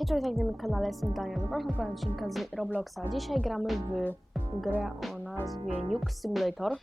Hej, cześć, na moim kanale, jestem Daniel. Zapraszam kolejny odcinka z Robloxa. Dzisiaj gramy w grę o nazwie Nuke Simulator.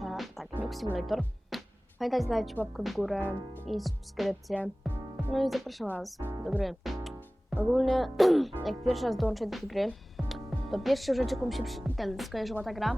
Ta, tak, Nuke Simulator. Pamiętajcie, dajcie łapkę w górę i subskrypcję. No i zapraszam Was do gry. Ogólnie, jak pierwszy raz dołączę do tej gry, to pierwszą rzecz, jaką się przy... ten skojarzyła ta gra,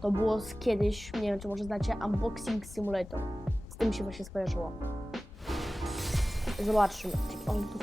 to było z kiedyś, nie wiem, czy może znacie, Unboxing Simulator. Z tym się właśnie skojarzyło. Zobaczmy. On tu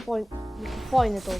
fajny to.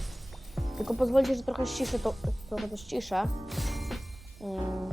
Tylko pozwólcie, że trochę ściszę to, trochę to ściszę. Mm,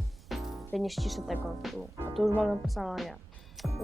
to nie ściszę tego. Tu. A tu już mam napisane, nie.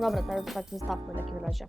No dobra, to tak zostawmy w takim razie.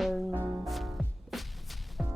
Ym,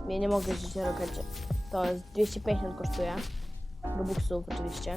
nie, nie mogę żyć na rokecie. To jest 250 kosztuje. Robuxów oczywiście.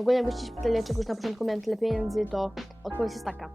Ogóle jakbyście się pytali, już na początku miałem tyle pieniędzy, to odpowiedź jest taka.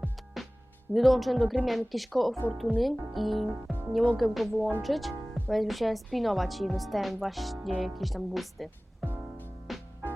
Gdy dołączyłem do gry, miałem jakieś koło fortuny i nie mogłem go wyłączyć, więc musiałem spinować i dostałem właśnie jakieś tam boosty.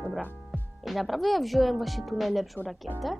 Dobra. I naprawdę ja wziąłem właśnie tu najlepszą rakietę.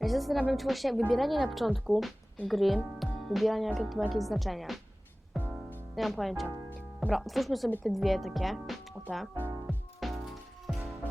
Ja się zastanawiam, czy właśnie wybieranie na początku gry, wybieranie rakiety ma jakieś znaczenie. Nie mam pojęcia. Dobra, otwórzmy sobie te dwie takie. O te.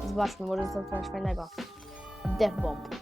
Zobaczmy, może to coś fajnego. Death Bomb.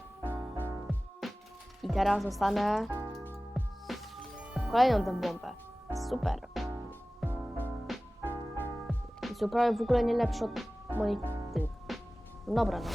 I teraz dostanę kolejną Death Bombę. Super. I prawie w ogóle nie lepsze od moich tych. No dobra, no.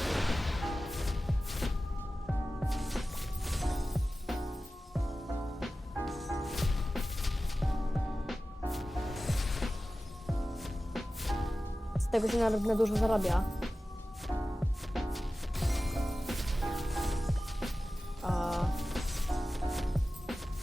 Z tego się nawet na dużo zarabia.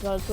No ale tu...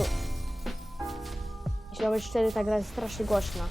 Jeśli być szczery, ta gra jest strasznie głośna.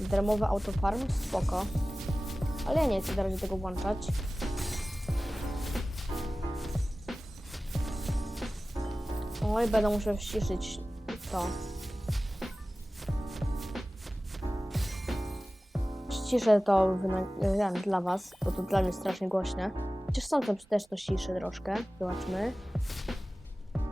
Darmowy autofarm? Spoko. Ale ja nie chcę razie tego włączać. Oj, będę musiał ściszyć to. Ściszę to wyna- ja, dla Was, bo to dla mnie strasznie głośne. Chociaż sam to też to ciszę troszkę. Zobaczmy.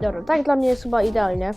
Dobra, tak dla mnie jest chyba idealnie.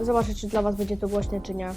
Zobaczę, czy dla Was będzie to głośne, czy nie.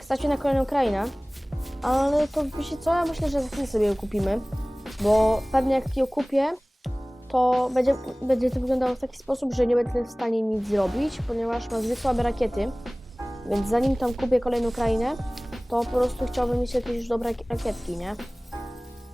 Stać na kolejną krainę. Ale to wiecie co, ja myślę, że za chwilę sobie ją kupimy. Bo pewnie jak ją kupię, to będzie, będzie to wyglądało w taki sposób, że nie będę w stanie nic zrobić, ponieważ mam zbyt słabe rakiety. Więc zanim tam kupię kolejną krainę, to po prostu chciałbym mieć jakieś już dobre rak- rakietki, nie?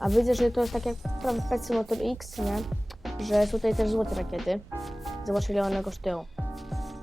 A widzę, że to jest tak jak w Motor X, nie? Że tutaj też złote rakiety. Zobacz ile one kosztują.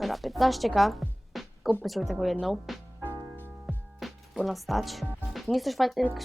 Dobra, 15k. Kupmy sobie taką jedną. Bo nas stać. Nie jest też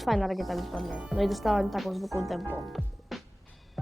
fajna, rakieta wypadnie. No i dostałem taką zwykłą tempo.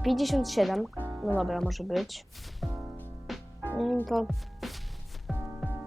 57. No dobra, może być. Mm, to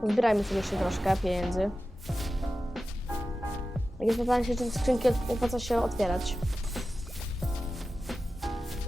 zbierajmy sobie jeszcze troszkę pieniędzy. Jak jest pytanie się, czy te skrzynki opłaca się otwierać.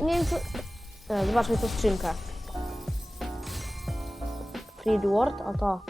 Nie wiem co... E, zobaczmy tą skrzynkę. Free reward? O to.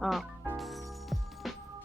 A.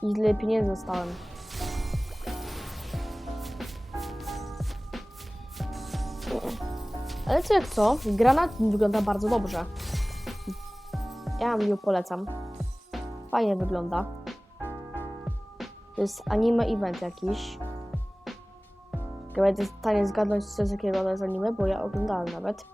I ile pieniędzy dostałem. Ale co jak co, granat wygląda bardzo dobrze. Ja ją polecam. Fajnie wygląda. To jest anime event jakiś. Chyba jestem w stanie zgadnąć co z jakiego jest anime, bo ja oglądałem nawet.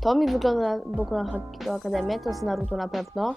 To mi wygląda na boku na Akademię, to jest Naruto na pewno.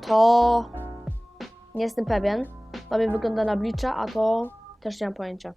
To... Nie jestem pewien. To mi wygląda na Bleacha, a to też nie mam pojęcia.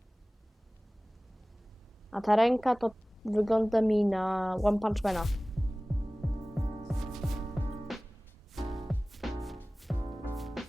A ta ręka to wygląda mi na One Punch Mana.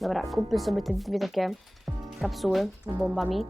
Dobra, kupmy sobie te dwie takie kapsuły z bombami.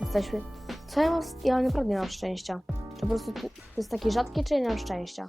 Jesteśmy... Co ja mam... Ja naprawdę nie mam szczęścia. To po prostu to jest takie rzadkie, czy nie mam szczęścia?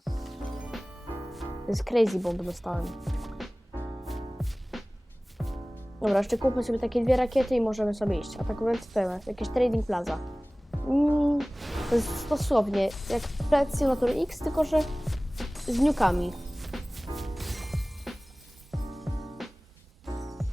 To jest crazy bomb dostałem. Dobra, jeszcze kupmy sobie takie dwie rakiety i możemy sobie iść. A tak więc to jest jakieś trading plaza. Mm, to jest dosłownie jak Simulator X, tylko że z niukami.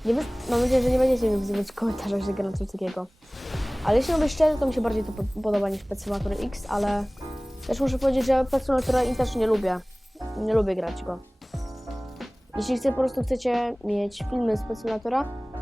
Nie wy... Mam nadzieję, że nie będziecie mi wzywać w komentarzach, że gram coś takiego. Ale jeśli mam być szczery, to mi się bardziej to pod- podoba niż Pet X, ale też muszę powiedzieć, że Pet Simulatora też nie lubię. Nie lubię grać go. Jeśli chce, po prostu chcecie mieć filmy z Pet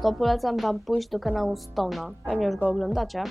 to polecam wam pójść do kanału Stona. Pewnie już go oglądacie.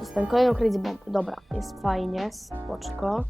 Jest ten kolejny Crazy Bomb. Dobra, jest fajnie, spoczko.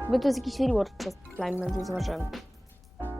Jakby to jest jakiś reward przez Climb, nie zauważyłem.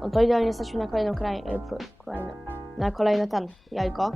No to idealnie stać na kolejną kraj... e, kolejne, na kolejne ten, jajko.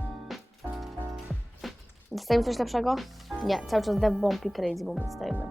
Dostajemy coś lepszego? Nie, cały czas Dev Bomb i Crazy Bomb dostajemy.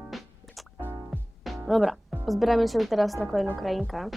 Dobra, pozbieramy sobie teraz na kolejną krainkę.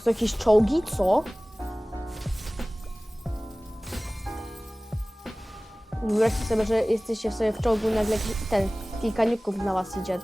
Są jakieś czołgi? Co? Wyobraźcie sobie, że jesteście sobie w czołgu nagle ten, kilka niuków na was idzie,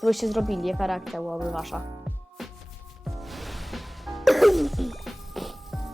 co byście zrobili, jaka reakcja byłaby wasza?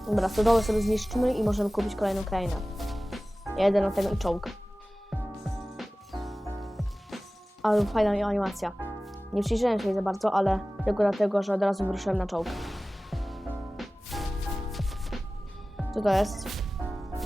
Dobra, stodołę sobie zniszczymy i możemy kupić kolejną krainę. Jedę na ten czołg. Ale fajna animacja. Nie przyjrzałem się jej za bardzo, ale tylko dlatego, że od razu wyruszyłem na czołg. Co to jest?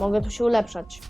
Mogę tu się ulepszać.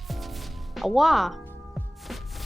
Ała!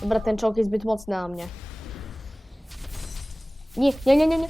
Dobra, ten czołg jest zbyt mocny na mnie. Nie, nie, nie, nie, nie.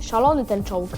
Szalony ten czołg.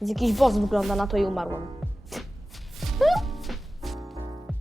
Jest jakiś boss wygląda na to i umarłem.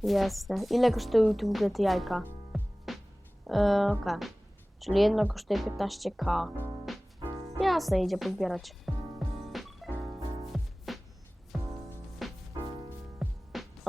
Jasne. Ile kosztują tu w ogóle te jajka? Eee, Okej. Czyli jedno kosztuje 15k. Jasne, idzie pozbierać.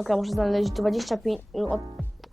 Okej, muszę znaleźć 25... Od,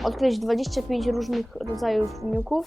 odkryć 25 różnych rodzajów niuków.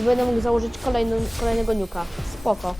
I będę mógł założyć kolejny, kolejnego niuka. Spoko.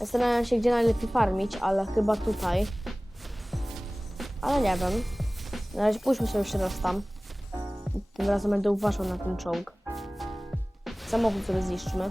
Zastanawiam się, gdzie najlepiej farmić, ale chyba tutaj. Ale nie wiem. Na razie pójdźmy sobie jeszcze raz tam. Tym razem będę uważał na ten czołg. Samochód sobie zniszczymy.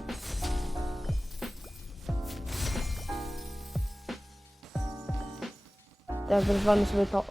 Teraz rozwalmy sobie to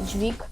y, dźwig.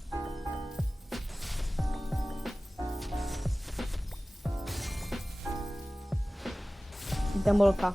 Demolka.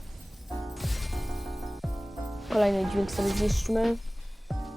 Kolejny dźwięk sobie zniszczmy.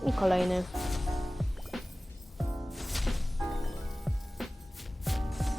I kolejny.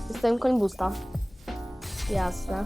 Dostałem koń boosta. Jasne.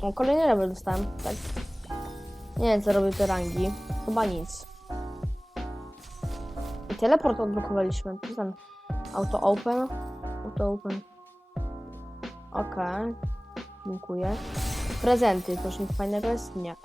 O, kolejny level dostałem, tak. Nie wiem, co robią te rangi. Chyba nic. I teleport odblokowaliśmy. Ten auto open. Auto open. Okej. Dziękuję. Prezenty. Już nic fajnego jest? Nie.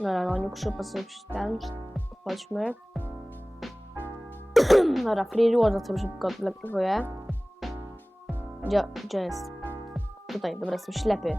No nie krzypa sobie ten. Chodźmy. Dobra, free reward sobie szybko odblokuję. Gdzie, gdzie jest? Tutaj, dobra, jestem ślepy.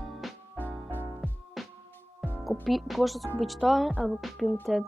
Kupi, muszę kupić to, albo kupimy te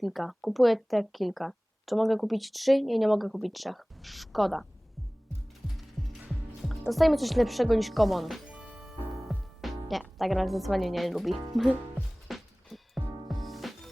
kilka. Kupuję te kilka. Czy mogę kupić trzy? Nie, nie mogę kupić trzech. Szkoda. Dostajemy coś lepszego niż common. Nie, ta gra zdecydowanie nie lubi.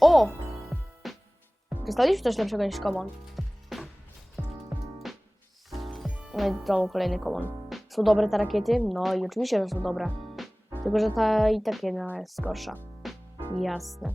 o! Dostaliśmy coś lepszego niż common. No i znowu kolejny common. Są dobre te rakiety? No i oczywiście, że są dobre. Tylko, że ta i tak jedna jest gorsza. Jasne.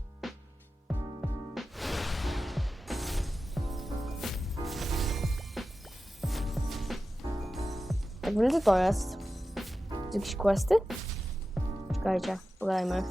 Tak co to jest? Jakieś questy? Czekajcie, pogadajmy.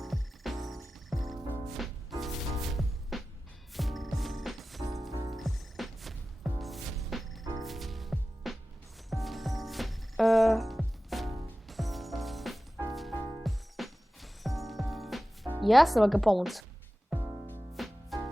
Jasne, mogę pomóc.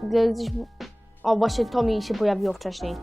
gdzieś... O, właśnie to mi się pojawiło wcześniej.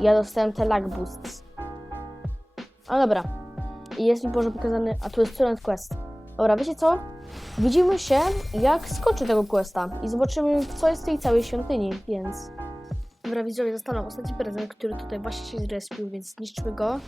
Ja dostałem te lag boosts. A dobra. Jest mi może pokazany... A tu jest Student Quest. Dobra, wiecie co? Widzimy się, jak skończę tego questa i zobaczymy, co jest w tej całej świątyni, więc... Dobra, widzowie, został ostatni prezent, który tutaj właśnie się zrespił, więc zniszczmy go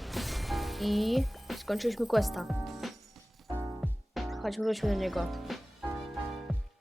i skończyliśmy questa. Chodź, wróćmy do niego.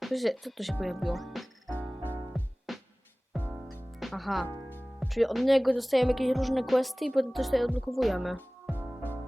Co, się, co tu się pojawiło? Aha. Czyli od niego dostajemy jakieś różne questy i potem też tutaj odblokowujemy.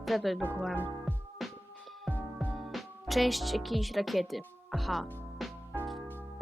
Ja tutaj odblokowałem? Część jakiejś rakiety. Aha.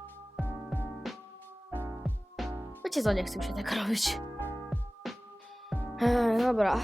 Wiecie co, nie chcę się tak robić. Eee, dobra.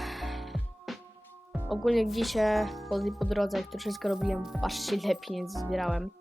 Ogólnie dzisiaj po, po drodze, jak to wszystko robiłem, aż się pieniędzy zbierałem.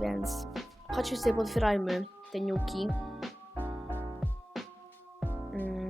Więc chodźmy sobie potwierajmy te niuki. Mm.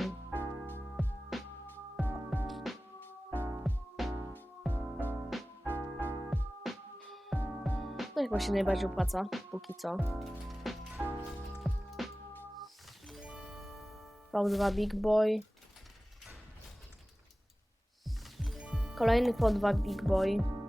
To chyba się najbardziej opłaca, póki co. V2 Big Boy. Kolejny V2 Big Boy.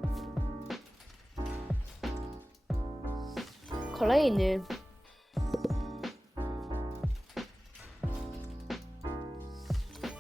Kolejny.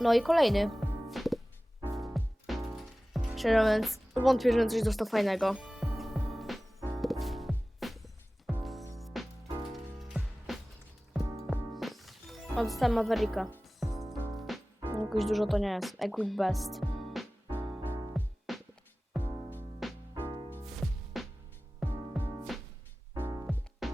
No i kolejny. Szczerze mówiąc, wątpię, że coś dostał fajnego. O, dostałem Mavericka. Jakoś dużo to nie jest. Equip Best.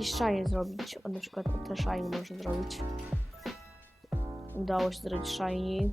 Jakieś shiny zrobić. O, na przykład te shiny można zrobić. Udało się zrobić shiny.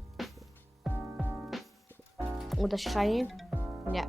Uda się? Nie.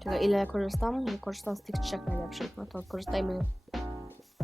Czekaj, ile ja korzystam? Ja korzystam z tych trzech najlepszych. No to korzystajmy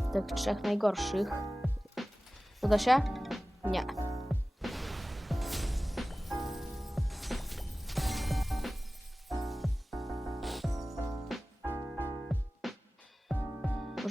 z tych trzech najgorszych. Uda się? Nie.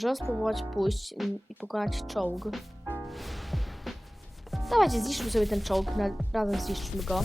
Możemy spróbować pójść i- pokonać czołg. Dawajcie, zniszczmy sobie ten czołg. Razem zniszczmy go.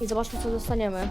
I zobaczmy, co dostaniemy.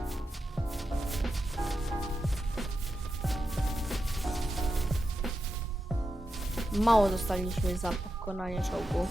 Mało dostaliśmy za pokonanie czołgu.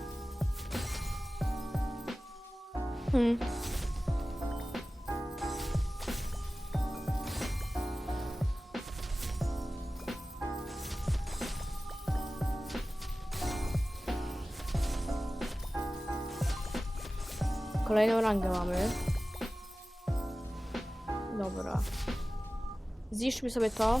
Zniszczmy sobie to.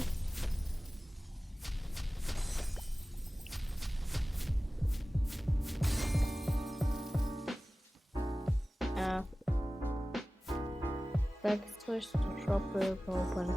Tak, coś, shopy, open.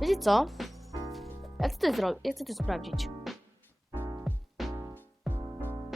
Wiecie co? Ja chcę to zrobić, ja chcę to sprawdzić.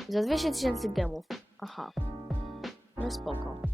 Za 200 tysięcy gemów. Aha. No spoko.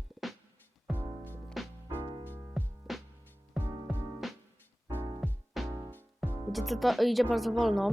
Co, to idzie bardzo wolno,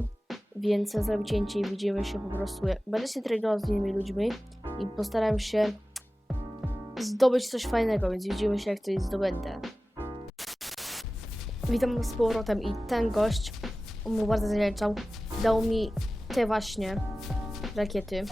więc ja zrobię cięcie i widzimy się po prostu. Będę się tradował z innymi ludźmi i postaram się zdobyć coś fajnego, więc widzimy się jak coś zdobędę. Witam z powrotem i ten gość, on mu bardzo zaliczał, dał mi te właśnie rakiety.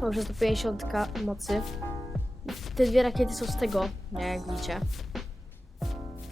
Mam już 150 mocy. Te dwie rakiety są z tego, jak widzicie.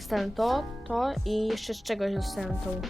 Dostałem to, to i jeszcze z czegoś dostałem tą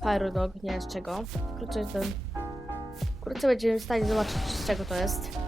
Pyrodog, nie z czego. Wkrótce ten... Wkrótce będziemy w stanie zobaczyć z czego to jest.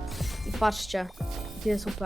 I patrzcie, jakie jest UP.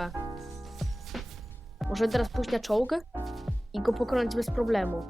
Możemy teraz pójść na czołg i go pokonać bez problemu.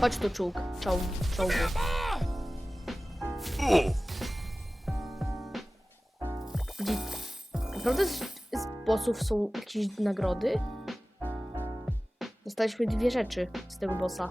Chodź tu czołg, czołg. Gdzie... Naprawdę jest, jest bossów są jakieś nagrody? Dostaliśmy dwie rzeczy z tego bossa.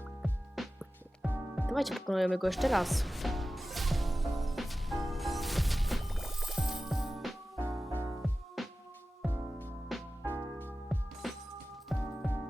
Dawajcie, pokonujemy go jeszcze raz.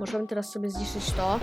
Możemy teraz sobie zniszczyć to.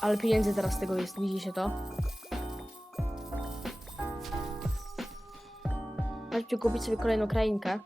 Ale pieniędzy teraz z tego jest, widzicie to? Chodźcie kupić sobie kolejną krainkę.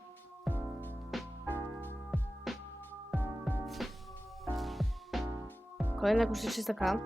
Kolejna kosztuje 300k.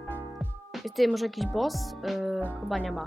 Jest tutaj może jakiś boss? Yy, chyba nie ma.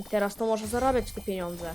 I teraz to może zarabiać te pieniądze.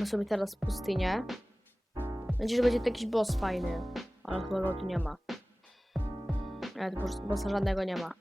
Kupmy sobie teraz pustynię. Będzie, że będzie to jakiś boss fajny. Ale chyba go tu nie ma. Ale tu boss- bossa żadnego nie ma.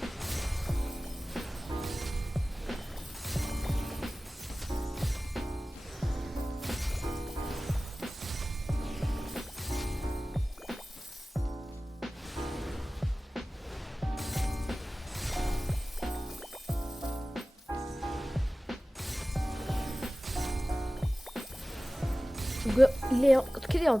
Ile od kiedy ja...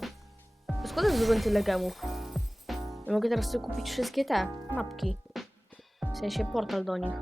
Skąd ja zdobyłem tyle gemów? Ja mogę teraz sobie kupić wszystkie te mapki. W sensie portal do nich.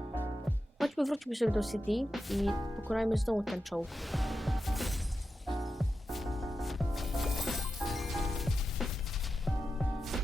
Chodźmy, wróćmy sobie do City i pokonajmy znowu ten czołg.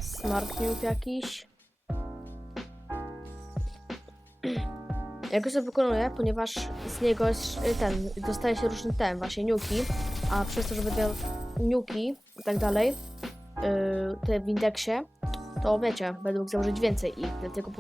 Smart jakiś. Ja go sobie pokonuję, ponieważ z niego jest y, ten, dostaje się różny ten, właśnie niuki, a przez to, że będę niuki i tak dalej, yy, te w indeksie, to wiecie, będę mógł założyć więcej ich, dlatego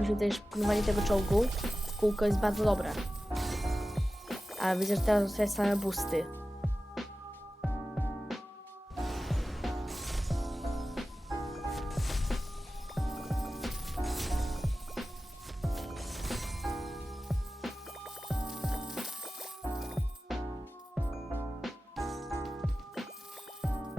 myślę też pokonywanie tego czołgu w kółko jest bardzo dobre. Ale widzę, że teraz dostaję same boosty.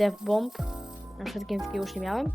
Death Bomb. Na przykład takiego już nie miałem.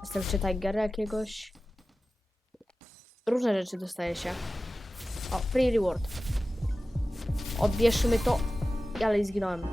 Jestem jeszcze Tigera jakiegoś. Różne rzeczy dostaje się. O, free reward. Odbierzmy to. Ale zginąłem.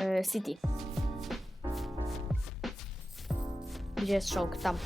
E, City. Gdzie jest czołg? Tam.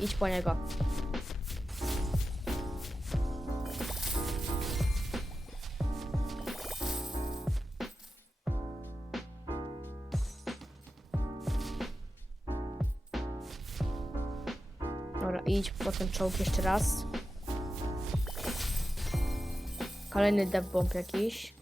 Idź po niego. Ten czołg jeszcze raz. Kolejny death bomb jakiś.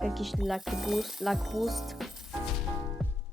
Jakiś lucky boost, luck boost.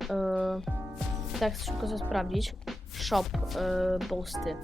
Yy, tak, szybko sobie sprawdzić. Shop yy, boosty.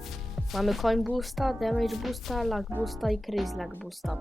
Mamy coin boosta, damage boosta, luck boosta i crazy luck boosta.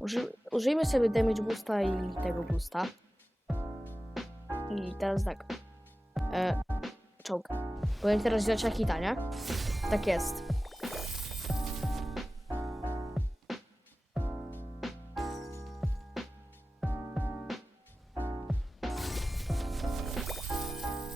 Uży, użyjmy sobie damage boosta i tego boosta. I teraz tak. E, czołg. Powinien teraz wziąć hita, nie? Tak jest.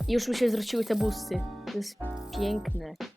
I już mi się zwróciły te boosty. To jest piękne.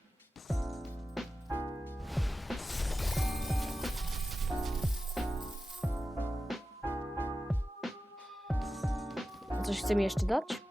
Coś chce mi jeszcze dać?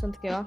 Co takiego?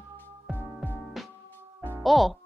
O!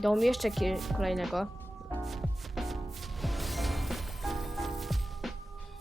Dał mi jeszcze kolejnego.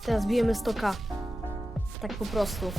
Teraz bijemy 100k. Tak po prostu.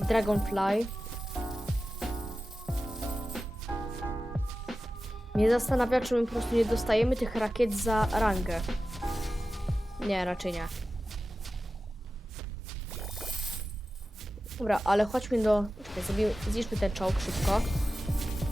Dragonfly. Mnie zastanawia, czy my po prostu nie dostajemy tych rakiet za rangę. Nie, raczej nie. Dobra, ale chodźmy do... Czekaj, zrobimy, zniszczmy ten czołg szybko.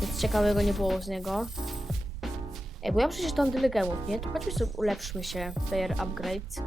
Nic ciekawego nie było z niego. Ej, bo ja przecież tam tyle nie? To chodźmy sobie, ulepszmy się. Player upgrades.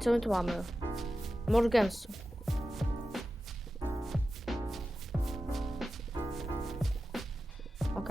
Co my tu mamy? More.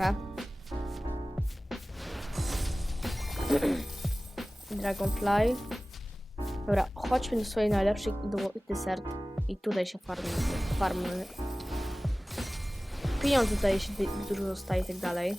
Okej. Dragonfly. Dobra, chodźmy do swojej najlepszej desert i tutaj się farmy. farmy. Pieniądz tutaj się dużo zostaje i tak dalej.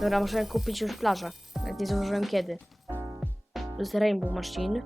Dobra, możemy kupić już plażę. Nawet nie zauważyłem kiedy. To jest Rainbow Machine.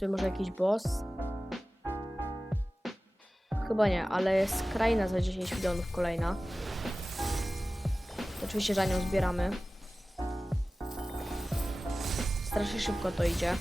Tu może jakiś boss? Chyba nie, ale jest kraina za 10 milionów kolejna. Oczywiście za nią zbieramy. Strasznie szybko to idzie.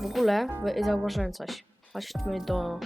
W ogóle zauważyłem coś. Chodźmy do...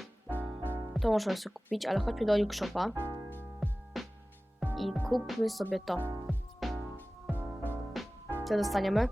To możemy sobie kupić, ale chodźmy do Nuke Shopa. I kupmy sobie to. Co dostaniemy?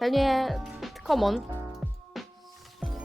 Pewnie common.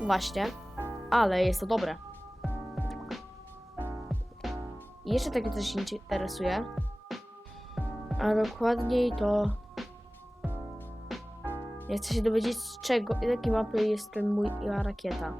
Właśnie. Ale jest to dobre. I jeszcze takie coś interesuje. A dokładniej to... Ja chcę się dowiedzieć z czego, jakiej mapy jest ten mój rakieta.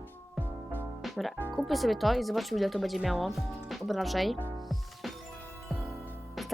Dobra, kupmy sobie to i zobaczymy ile to będzie miało obrażeń.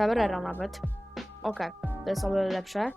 Tam rera nawet. Okej, to jest o wiele lepsze.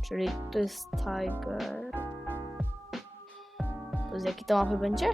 Czyli to jest Tiger. To z jakiej to mapy będzie?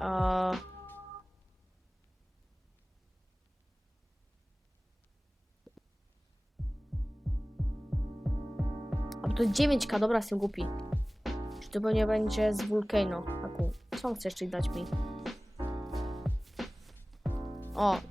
Eee... A to 9k, dobra, jestem głupi. Czy to pewnie będzie z Volcano? Aku, co on chce jeszcze dać mi? O!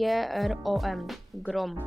G-R-O-M. Grom.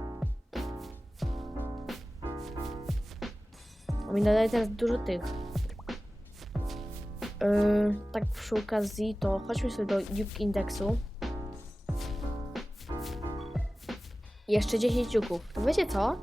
Mi nadaje teraz dużo tych. Yy, tak przy okazji, to chodźmy sobie do Duke Indexu. Jeszcze 10 dziuków. To wiecie co?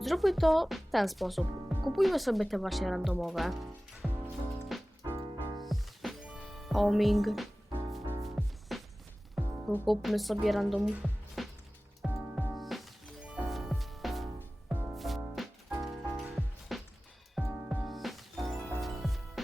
Zróbmy to w ten sposób. Kupujmy sobie te właśnie randomowe. Homing. Kupmy sobie random.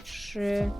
Trzy.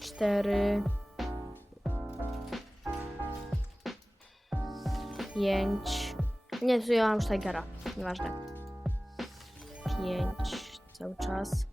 Cztery. Pięć. Nie, tu ja mam już Tigera. Nieważne. Pięć. Cały czas.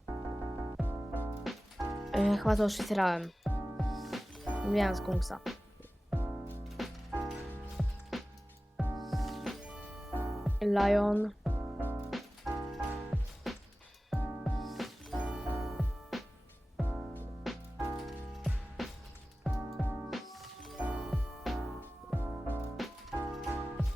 Yy, chyba to otwierałem. Miałem z. Lion.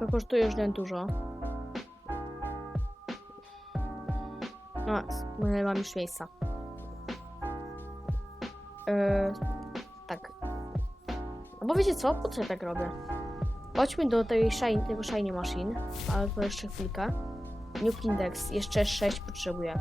To kosztuje już nie dużo. No, mam już miejsca. Yy, tak. No bo wiecie co? Po co ja tak robię? Chodźmy do tej shine, tego Shiny Machine, ale to jeszcze chwilkę. Nuke Index, jeszcze 6 potrzebuję.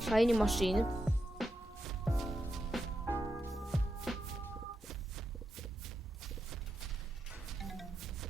Shiny Machine.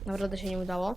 Naprawdę się nie udało.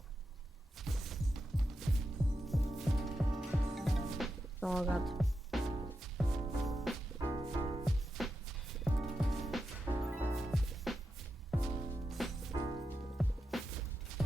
No gad.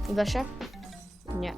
Uda się? Nie.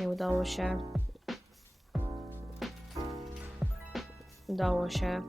Nie udało się. Udało się.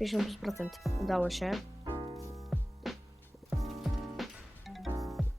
Pięćdziesiąt procent. Udało się.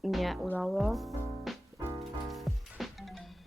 Nie udało.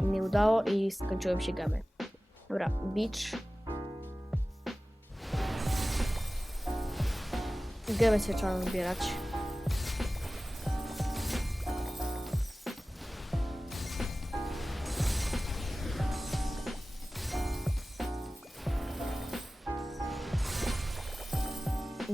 Nie udało i skończyłem się gamy. Dobra, beach. Gemy sobie trzeba zbierać.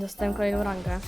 Dostałem kolejną rangę.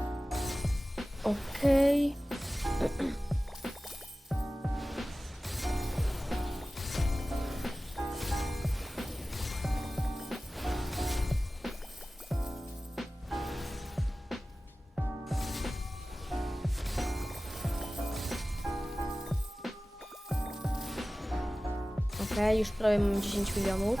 Już prawie mam 10 milionów.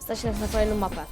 Stać nas na kolejną mapę.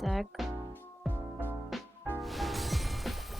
Tak.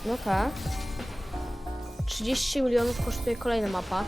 No tak. 30 milionów kosztuje kolejna mapa.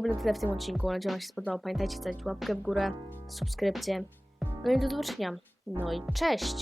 Byłoby na tyle w tym odcinku. Mam nadzieję, że Wam się spodobało. Pamiętajcie, dać łapkę w górę, subskrypcję. No i do zobaczenia. No i cześć!